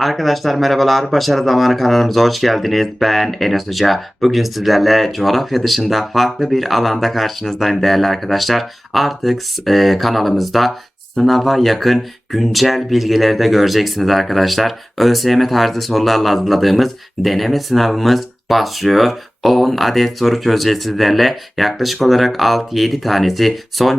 Arkadaşlar merhabalar, Başarı Zamanı kanalımıza hoş geldiniz. Ben Enes Hoca. Bugün sizlerle coğrafya dışında farklı bir alanda karşınızdayım değerli arkadaşlar. Artık e, kanalımızda sınava yakın güncel bilgileri de göreceksiniz arkadaşlar. ÖSYM tarzı sorularla hazırladığımız deneme sınavımız başlıyor. 10 adet soru çözeceğiz sizlerle. Yaklaşık olarak 6-7 tanesi son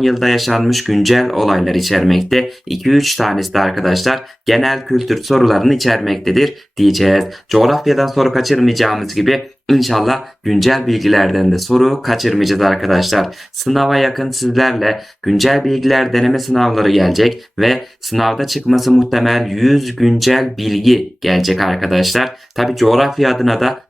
yılda yaşanmış güncel olaylar içermekte. 2-3 tanesi de arkadaşlar genel kültür sorularını içermektedir diyeceğiz. Coğrafyadan soru kaçırmayacağımız gibi inşallah güncel bilgilerden de soru kaçırmayacağız arkadaşlar. Sınava yakın sizlerle güncel bilgiler deneme sınavları gelecek ve sınavda çıkması muhtemel 100 güncel bilgi gelecek arkadaşlar. Tabi coğrafya adına da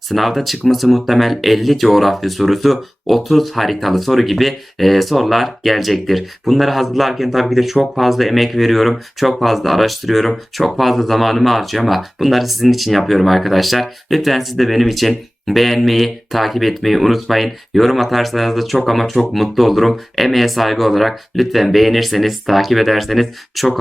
sınavda çıkması muhtemel 50 coğrafya sorusu 30 haritalı soru gibi e, sorular gelecektir. Bunları hazırlarken tabii ki de çok fazla emek veriyorum. Çok fazla araştırıyorum. Çok fazla zamanımı harcıyorum ama bunları sizin için yapıyorum arkadaşlar. Lütfen siz de benim için beğenmeyi, takip etmeyi unutmayın. Yorum atarsanız da çok ama çok mutlu olurum. Emeğe saygı olarak lütfen beğenirseniz, takip ederseniz çok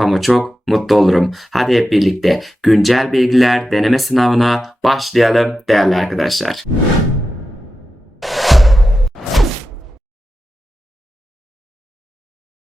ama çok mutlu olurum. Hadi hep birlikte güncel bilgiler deneme sınavına başlayalım değerli arkadaşlar.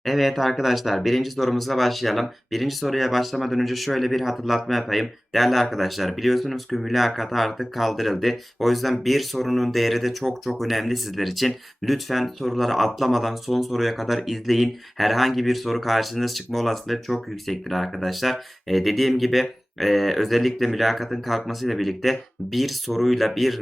Evet arkadaşlar birinci sorumuzla başlayalım. Birinci soruya başlamadan önce şöyle bir hatırlatma yapayım. Değerli arkadaşlar biliyorsunuz ki mülakata artık kaldırıldı. O yüzden bir sorunun değeri de çok çok önemli sizler için. Lütfen soruları atlamadan son soruya kadar izleyin. Herhangi bir soru karşınıza çıkma olasılığı çok yüksektir arkadaşlar. Ee, dediğim gibi e, özellikle mülakatın kalkmasıyla birlikte bir soruyla bir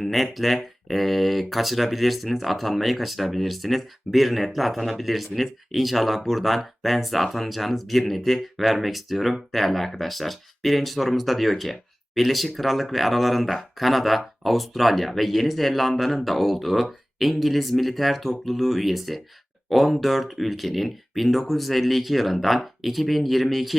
netle e, kaçırabilirsiniz. Atanmayı kaçırabilirsiniz. Bir netle atanabilirsiniz. İnşallah buradan ben size atanacağınız bir neti vermek istiyorum değerli arkadaşlar. Birinci sorumuzda diyor ki Birleşik Krallık ve aralarında Kanada, Avustralya ve Yeni Zelanda'nın da olduğu İngiliz Militer Topluluğu üyesi 14 ülkenin 1952 yılından 2022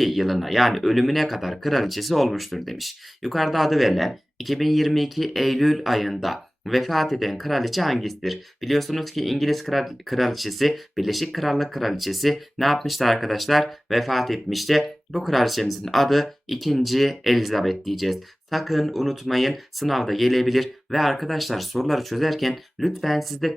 yılına yani ölümüne kadar kraliçesi olmuştur demiş. Yukarıda adı verilen 2022 Eylül ayında vefat eden kraliçe hangisidir? Biliyorsunuz ki İngiliz kral- kraliçesi, Birleşik Krallık kraliçesi ne yapmıştı arkadaşlar? Vefat etmişti. Bu kraliçemizin adı 2. Elizabeth diyeceğiz. Sakın unutmayın sınavda gelebilir ve arkadaşlar soruları çözerken lütfen siz de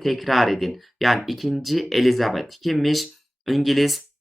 tekrar edin. Yani 2. Elizabeth kimmiş? İngiliz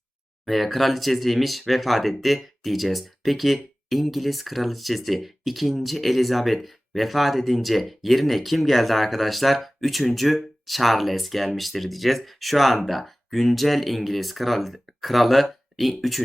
e, kraliçesiymiş vefat etti diyeceğiz. Peki İngiliz kraliçesi 2. Elizabeth vefat edince yerine kim geldi arkadaşlar? 3. Charles gelmiştir diyeceğiz. Şu anda güncel İngiliz kral, kralı 3.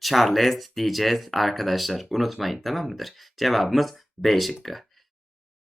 Charles diyeceğiz arkadaşlar. Unutmayın tamam mıdır? Cevabımız B şıkkı.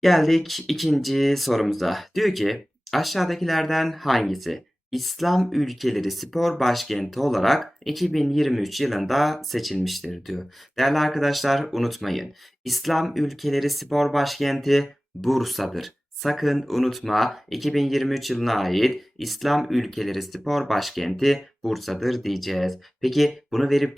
Geldik ikinci sorumuza. Diyor ki aşağıdakilerden hangisi İslam ülkeleri spor başkenti olarak 2023 yılında seçilmiştir diyor. Değerli arkadaşlar unutmayın. İslam ülkeleri spor başkenti Bursa'dır. Sakın unutma 2023 yılına ait İslam ülkeleri spor başkenti Bursa'dır diyeceğiz. Peki bunu verip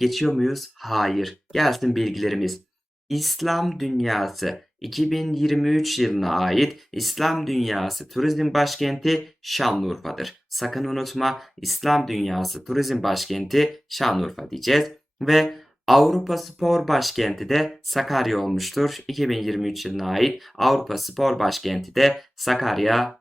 geçiyor muyuz? Hayır. Gelsin bilgilerimiz. İslam dünyası 2023 yılına ait İslam Dünyası Turizm Başkenti Şanlıurfa'dır. Sakın unutma İslam Dünyası Turizm Başkenti Şanlıurfa diyeceğiz. Ve Avrupa Spor Başkenti de Sakarya olmuştur. 2023 yılına ait Avrupa Spor Başkenti de Sakarya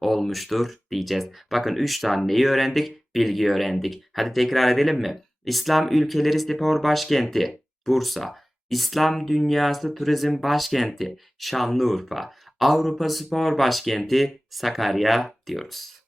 olmuştur diyeceğiz. Bakın 3 tane neyi öğrendik? Bilgi öğrendik. Hadi tekrar edelim mi? İslam Ülkeleri Spor Başkenti Bursa. İslam Dünyası Turizm Başkenti Şanlıurfa, Avrupa Spor Başkenti Sakarya diyoruz.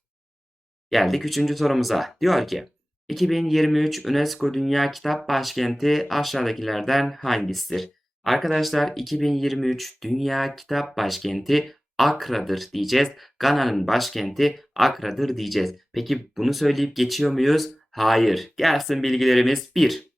Geldik üçüncü sorumuza. Diyor ki 2023 UNESCO Dünya Kitap Başkenti aşağıdakilerden hangisidir? Arkadaşlar 2023 Dünya Kitap Başkenti Akra'dır diyeceğiz. Gana'nın başkenti Akra'dır diyeceğiz. Peki bunu söyleyip geçiyor muyuz? Hayır. Gelsin bilgilerimiz 1.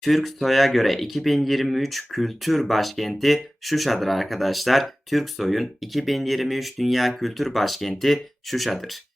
Türksoy'a göre 2023 Kültür Başkenti Şuşa'dır arkadaşlar. Türksoy'un 2023 Dünya Kültür Başkenti Şuşa'dır.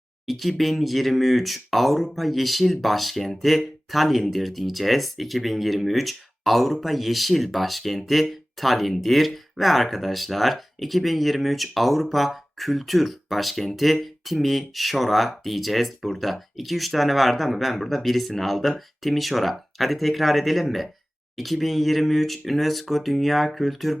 2023 Avrupa Yeşil Başkenti Tallinn'dir diyeceğiz. 2023 Avrupa Yeşil Başkenti Tallinn'dir ve arkadaşlar 2023 Avrupa Kültür Başkenti Timișoara diyeceğiz burada. 2-3 tane vardı ama ben burada birisini aldım. Timișoara. Hadi tekrar edelim mi? 2023 UNESCO Dünya Kültür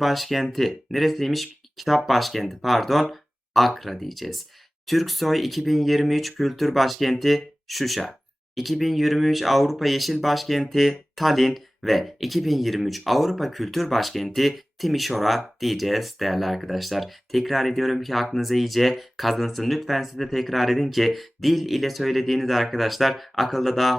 Başkenti. Neresiymiş? Kitap başkenti pardon. Akra diyeceğiz. Türksoy 2023 Kültür Başkenti Şuşa. 2023 Avrupa Yeşil Başkenti Tallinn ve 2023 Avrupa Kültür Başkenti Timişora diyeceğiz değerli arkadaşlar. Tekrar ediyorum ki aklınıza iyice kazınsın. Lütfen siz de tekrar edin ki dil ile söylediğiniz arkadaşlar akılda daha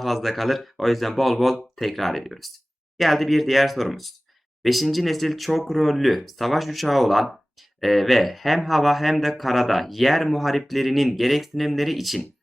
fazla kalır. O yüzden bol bol tekrar ediyoruz. Geldi bir diğer sorumuz. 5. nesil çok rollü savaş uçağı olan e, ve hem hava hem de karada yer muhariplerinin gereksinimleri için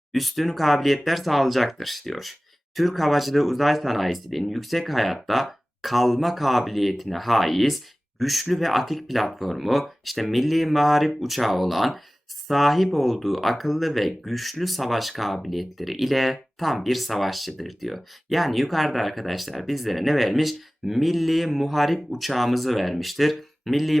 üstün kabiliyetler sağlayacaktır diyor. Türk havacılığı uzay sanayisinin yüksek hayatta kalma kabiliyetine haiz güçlü ve atik platformu işte milli muharip uçağı olan sahip olduğu akıllı ve güçlü savaş kabiliyetleri ile tam bir savaşçıdır diyor. Yani yukarıda arkadaşlar bizlere ne vermiş? Milli muharip uçağımızı vermiştir. Milli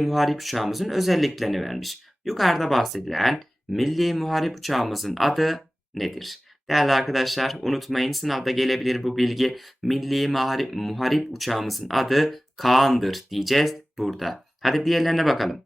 muharip uçağımızın özelliklerini vermiş. Yukarıda bahsedilen milli muharip uçağımızın adı nedir? Değerli arkadaşlar unutmayın sınavda gelebilir bu bilgi. Milli muharip, muharip uçağımızın adı Kaan'dır diyeceğiz burada. Hadi diğerlerine bakalım.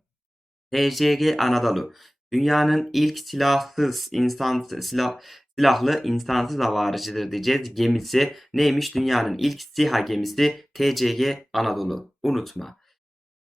TCG Anadolu. Dünyanın ilk silahsız insan silah silahlı insansız hava aracıdır diyeceğiz. Gemisi neymiş? Dünyanın ilk SİHA gemisi TCG Anadolu. Unutma.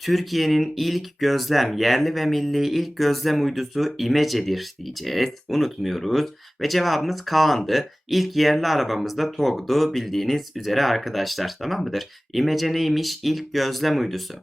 Türkiye'nin ilk gözlem, yerli ve milli ilk gözlem uydusu İmece'dir diyeceğiz. Unutmuyoruz. Ve cevabımız Kaan'dı. İlk yerli arabamız da TOG'du bildiğiniz üzere arkadaşlar. Tamam mıdır? İmece neymiş? İlk gözlem uydusu.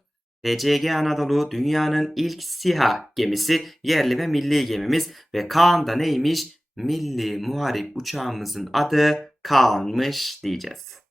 TCG Anadolu dünyanın ilk SİHA gemisi, yerli ve milli gemimiz ve Kaan da neymiş? Milli muharip uçağımızın adı Kaan'mış diyeceğiz.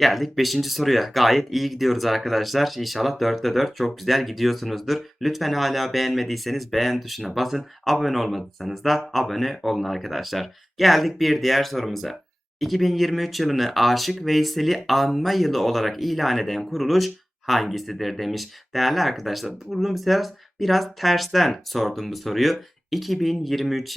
Geldik 5. soruya. Gayet iyi gidiyoruz arkadaşlar. İnşallah 4'te 4 çok güzel gidiyorsunuzdur. Lütfen hala beğenmediyseniz beğen tuşuna basın. Abone olmadıysanız da abone olun arkadaşlar. Geldik bir diğer sorumuza. 2023 yılını Aşık Veysel'i anma yılı olarak ilan eden kuruluş hangisidir demiş. Değerli arkadaşlar bunu biraz, biraz tersten sordum bu soruyu. 2023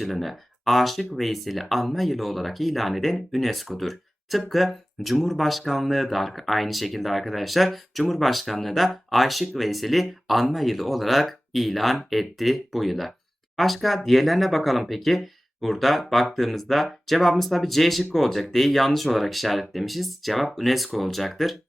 yılını Aşık Veysel'i anma yılı olarak ilan eden UNESCO'dur. Tıpkı Cumhurbaşkanlığı da aynı şekilde arkadaşlar. Cumhurbaşkanlığı da Aşık Veysel'i anma yılı olarak ilan etti bu yıla. Başka diğerlerine bakalım peki. Burada baktığımızda cevabımız tabii C şıkkı olacak değil. Yanlış olarak işaretlemişiz. Cevap UNESCO olacaktır.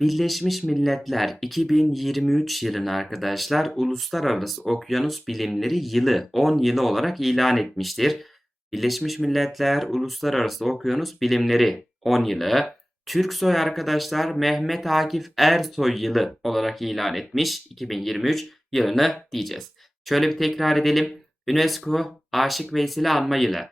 Birleşmiş Milletler 2023 yılını arkadaşlar Uluslararası Okyanus Bilimleri Yılı 10 yılı olarak ilan etmiştir. Birleşmiş Milletler Uluslararası Okyanus Bilimleri 10 yılı. Türksoy arkadaşlar Mehmet Akif Ersoy yılı olarak ilan etmiş 2023 yılını diyeceğiz. Şöyle bir tekrar edelim. UNESCO Aşık Veysel'i anma yılı.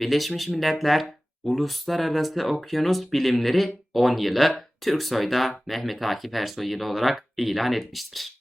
Birleşmiş Milletler Uluslararası Okyanus Bilimleri 10 yılı. Türksoy'da Mehmet Akif Ersoy yılı olarak ilan etmiştir.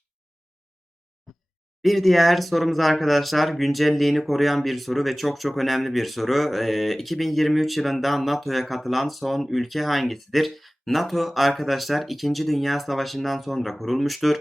Bir diğer sorumuz arkadaşlar güncelliğini koruyan bir soru ve çok çok önemli bir soru. Ee, 2023 yılında NATO'ya katılan son ülke hangisidir? NATO arkadaşlar 2. Dünya Savaşı'ndan sonra kurulmuştur.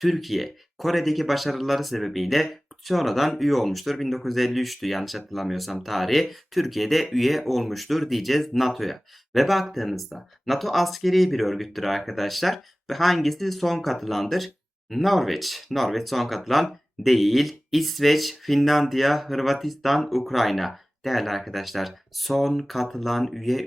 Türkiye Kore'deki başarıları sebebiyle sonradan üye olmuştur. 1953'tü yanlış hatırlamıyorsam tarihi. Türkiye'de üye olmuştur diyeceğiz NATO'ya. Ve baktığımızda NATO askeri bir örgüttür arkadaşlar. Ve hangisi son katılandır? Norveç. Norveç son katılan değil. İsveç, Finlandiya, Hırvatistan, Ukrayna. Değerli arkadaşlar son katılan üye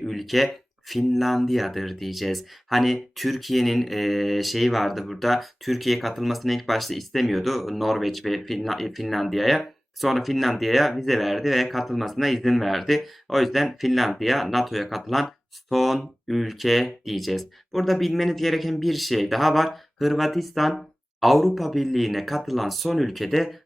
ülke Finlandiya'dır diyeceğiz. Hani Türkiye'nin e, şeyi vardı burada. Türkiye katılmasını ilk başta istemiyordu Norveç ve Finlandiya'ya. Sonra Finlandiya'ya vize verdi ve katılmasına izin verdi. O yüzden Finlandiya NATO'ya katılan son ülke diyeceğiz. Burada bilmeniz gereken bir şey daha var. Hırvatistan Avrupa Birliği'ne katılan son ülke de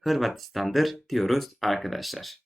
Hırvatistan'dır diyoruz arkadaşlar.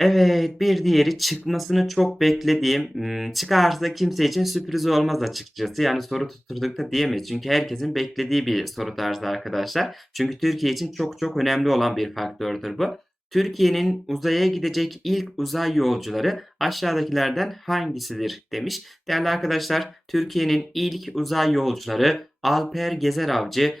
Evet, bir diğeri çıkmasını çok beklediğim, ımm, çıkarsa kimse için sürpriz olmaz açıkçası. Yani soru tutturduk da diyemeyiz. Çünkü herkesin beklediği bir soru tarzı arkadaşlar. Çünkü Türkiye için çok çok önemli olan bir faktördür bu. Türkiye'nin uzaya gidecek ilk uzay yolcuları aşağıdakilerden hangisidir demiş. Değerli arkadaşlar, Türkiye'nin ilk uzay yolcuları Alper Gezer Avcı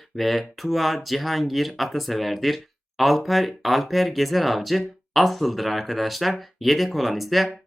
ve Tuğa Cihangir Atasever'dir. Alper Alper Gezer Avcı asıldır arkadaşlar. Yedek olan ise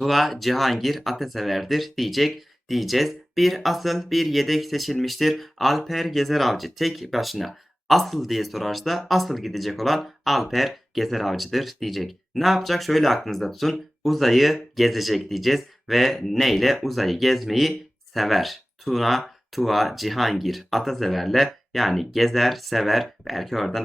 Tuğa Cihangir Atasever'dir diyecek diyeceğiz. Bir asıl bir yedek seçilmiştir. Alper Gezer Avcı tek başına asıl diye sorarsa asıl gidecek olan Alper Gezer Avcı'dır diyecek. Ne yapacak? Şöyle aklınızda tutun. Uzayı gezecek diyeceğiz ve neyle? Uzayı gezmeyi sever. Tuna, Tuva, Cihangir, Atasever'le yani gezer, sever. Belki oradan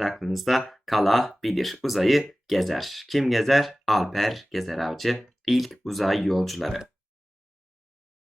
aklınızda kalabilir. Uzayı gezer. Kim gezer? Alper Gezer Avcı. İlk uzay yolcuları.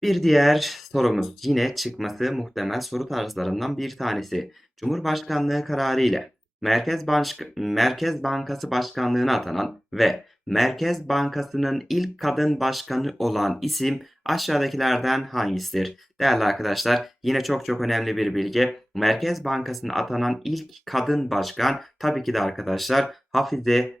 Bir diğer sorumuz yine çıkması muhtemel soru tarzlarından bir tanesi. Cumhurbaşkanlığı kararı ile Merkez, Bank Merkez Bankası Başkanlığına atanan ve Merkez Bankası'nın ilk kadın başkanı olan isim aşağıdakilerden hangisidir? Değerli arkadaşlar yine çok çok önemli bir bilgi. Merkez Bankası'na atanan ilk kadın başkan tabii ki de arkadaşlar Hafize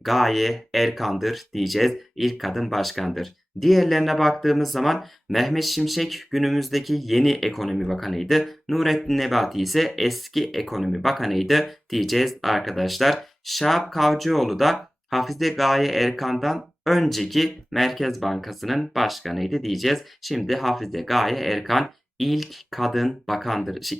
Gaye Erkan'dır diyeceğiz. İlk kadın başkandır. Diğerlerine baktığımız zaman Mehmet Şimşek günümüzdeki yeni ekonomi bakanıydı. Nurettin Nebati ise eski ekonomi bakanıydı diyeceğiz arkadaşlar. Şahap Kavcıoğlu da Hafize Gaye Erkan'dan önceki Merkez Bankası'nın başkanıydı diyeceğiz. Şimdi Hafize Gaye Erkan ilk kadın bakandır, şey,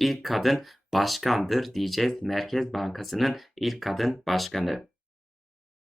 ilk kadın başkandır diyeceğiz. Merkez Bankası'nın ilk kadın başkanı.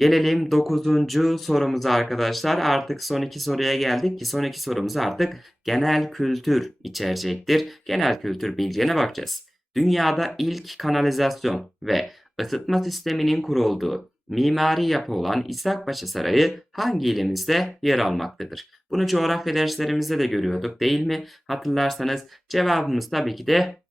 Gelelim 9. sorumuza arkadaşlar. Artık son iki soruya geldik ki son iki sorumuz artık genel kültür içerecektir. Genel kültür bilgilerine bakacağız. Dünyada ilk kanalizasyon ve ısıtma sisteminin kurulduğu mimari yapı olan İshakpaşa Sarayı hangi ilimizde yer almaktadır? Bunu coğrafya derslerimizde de görüyorduk değil mi? Hatırlarsanız cevabımız tabii ki de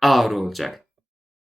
Ağrı olacak.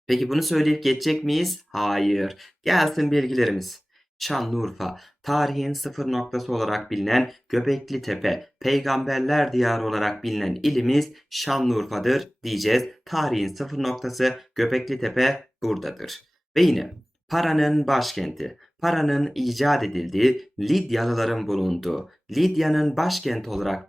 Peki bunu söyleyip geçecek miyiz? Hayır. Gelsin bilgilerimiz. Şanlıurfa, tarihin sıfır noktası olarak bilinen Göbekli Tepe, peygamberler diyarı olarak bilinen ilimiz Şanlıurfa'dır diyeceğiz. Tarihin sıfır noktası Göbekli Tepe buradadır. Ve yine paranın başkenti, paranın icat edildiği, Lidyalıların bulunduğu, Lidya'nın başkenti olarak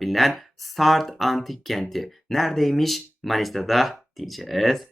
bilinen Sard Antik Kenti. Neredeymiş? Manisa'da diyeceğiz.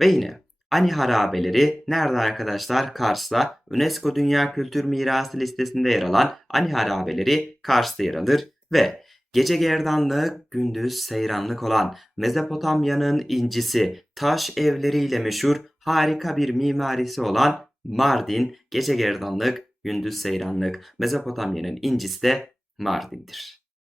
Ve yine Ani harabeleri nerede arkadaşlar? Kars'ta. UNESCO Dünya Kültür Mirası listesinde yer alan Ani harabeleri Kars'ta yer alır ve gece gerdanlık, gündüz seyranlık olan Mezopotamya'nın incisi, taş evleriyle meşhur harika bir mimarisi olan Mardin, gece gerdanlık, gündüz seyranlık, Mezopotamya'nın incisi de Mardin'dir.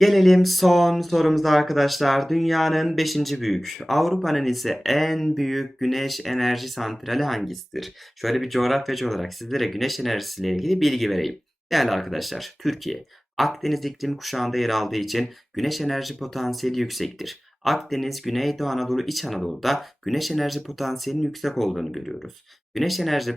Gelelim son sorumuza arkadaşlar. Dünyanın 5. büyük, Avrupa'nın ise en büyük güneş enerji santrali hangisidir? Şöyle bir coğrafyacı olarak sizlere güneş enerjisiyle ilgili bilgi vereyim. Değerli arkadaşlar, Türkiye Akdeniz iklim kuşağında yer aldığı için güneş enerji potansiyeli yüksektir. Akdeniz, Güneydoğu Anadolu, İç Anadolu'da güneş enerji potansiyelinin yüksek olduğunu görüyoruz. Güneş enerji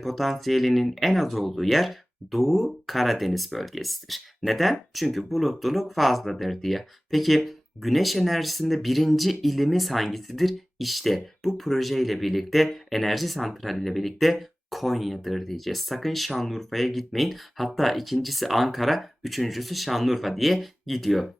potansiyelinin en az olduğu yer Doğu Karadeniz bölgesidir. Neden? Çünkü bulutluluk fazladır diye. Peki güneş enerjisinde birinci ilimiz hangisidir? İşte bu proje ile birlikte enerji santrali ile birlikte Konya'dır diyeceğiz. Sakın Şanlıurfa'ya gitmeyin. Hatta ikincisi Ankara, üçüncüsü Şanlıurfa diye gidiyor.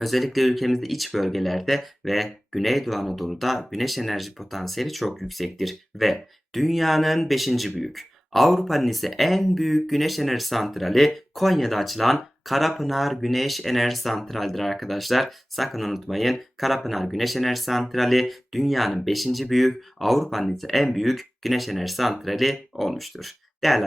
Özellikle ülkemizde iç bölgelerde ve Güneydoğu Anadolu'da güneş enerji potansiyeli çok yüksektir ve dünyanın 5. büyük Avrupa'nın ise en büyük güneş enerji santrali Konya'da açılan Karapınar Güneş Enerji Santrali'dir arkadaşlar. Sakın unutmayın. Karapınar Güneş Enerji Santrali dünyanın 5. büyük, Avrupa'nın ise en büyük güneş enerji santrali olmuştur. Değerli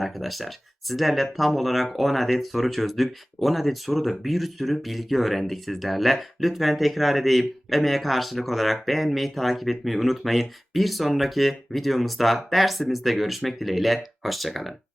arkadaşlar, sizlerle tam olarak 10 adet soru çözdük. 10 adet soruda bir sürü bilgi öğrendik sizlerle. Lütfen tekrar edeyim. Emeğe karşılık olarak beğenmeyi, takip etmeyi unutmayın. Bir sonraki videomuzda, dersimizde görüşmek dileğiyle. Hoşçakalın.